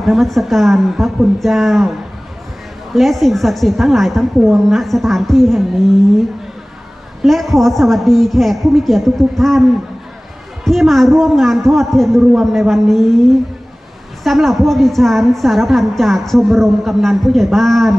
บนมัสการพระคุณเจ้า และสิ่งศักดิ์สิทธิ์ทั้งหลายทั้งปวงณสถานที่แห่งนี้ และขอสวัสดีแขกผู้มีเกียรติทุก ๆ ท่าน ที่มาร่วมงานทอดเทียนรวมในวันนี้สำหรับพวกดิฉันสารพันจากชมรมกำนันผู้ใหญ่บ้าน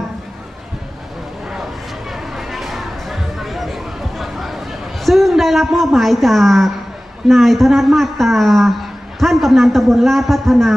ซึ่งได้รับมอบหมายจากนายธนัทมาตรา ท่านกำนันตำบลลาดพัฒนา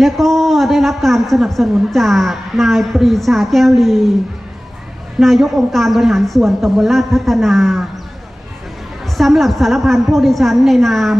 และก็ได้รับการสนับสนุนจากนายปรีชาแก้วลี นายกองค์การบริหารส่วนตำบลลาดพัฒนาสำหรับสารพันพวกดิฉันในนาม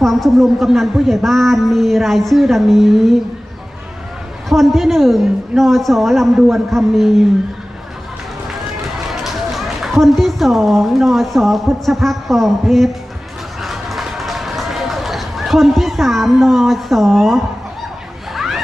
ของชมรมกำนันผู้ใหญ่บ้านมีรายชื่อดังนี้ คนที่หนึ่งนอสอลำดวนคำมี คนที่สองนอสอพชพักกองเพชร คนที่สามนอสอ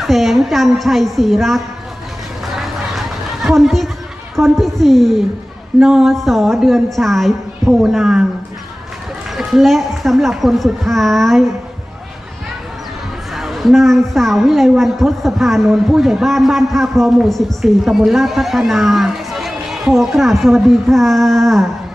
แสงจันชัยศรีรักษ์คนที่คนที่สี่นอสอเดือนฉายโพนาง และสำหรับคนสุดท้าย นางสาววิไลวันทศพานนท์ผู้ใหญ่บ้านบ้านท่าคลอหมู่ 14ตำบลลาดพัฒนา ขอกราบสวัสดีค่ะ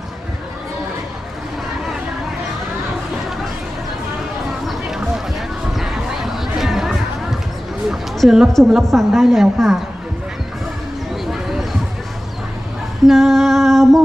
เชิญรับชมรับฟังได้แล้วค่ะนาโม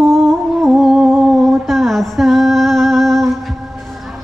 ตัสสะ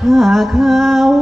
ภะคะว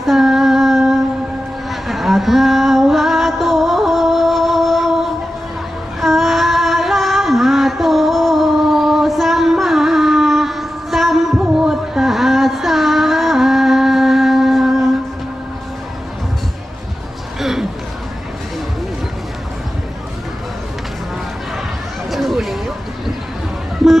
มา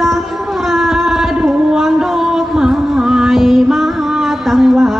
ลังมาดวงดอกไม้มาตั้งไว้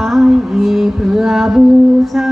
เพื่อบูชา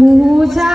บูชา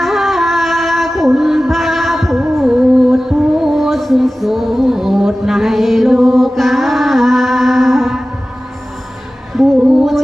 คุณพระพูดพูดสูงสุดในโลกา บู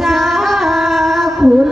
ชาคุณ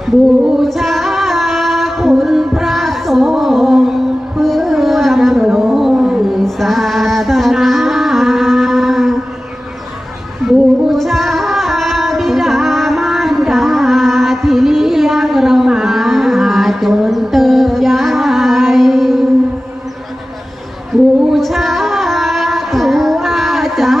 ครูอาจา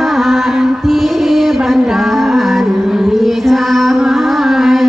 รย์ที่บันดาลวิชาให้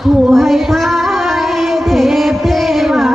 ผู้ให้ทายเทพเทวา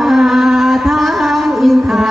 ทางอินทรา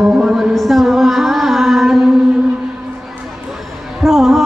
บนสวรรค์พร้อม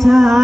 ก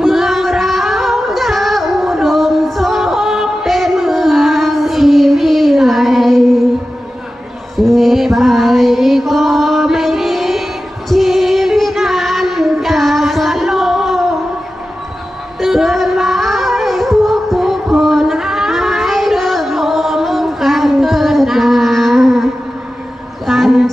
Mengerang.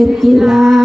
Thank you, Lord.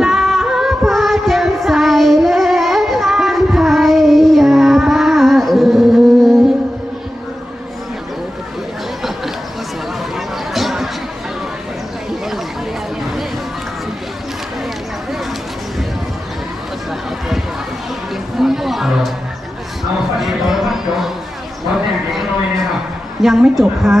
จบค่ะ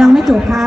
ยังไม่จบค่ะ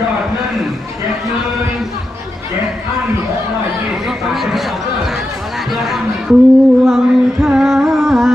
ยอดเงินเจ็ดหมื่นเจ็ดพันหกร้อยยี่สิบบาทดวงทา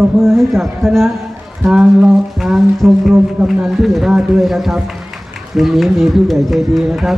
รบมือให้กับคณะทางเรางทางชมรมกำนันผู้ใหญ่บ้านด้วยนะครับวันนี้มีผู้ใหญ่ใจดีนะครับ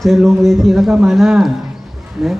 เชิญลงเวทีแล้วก็มาหน้านะ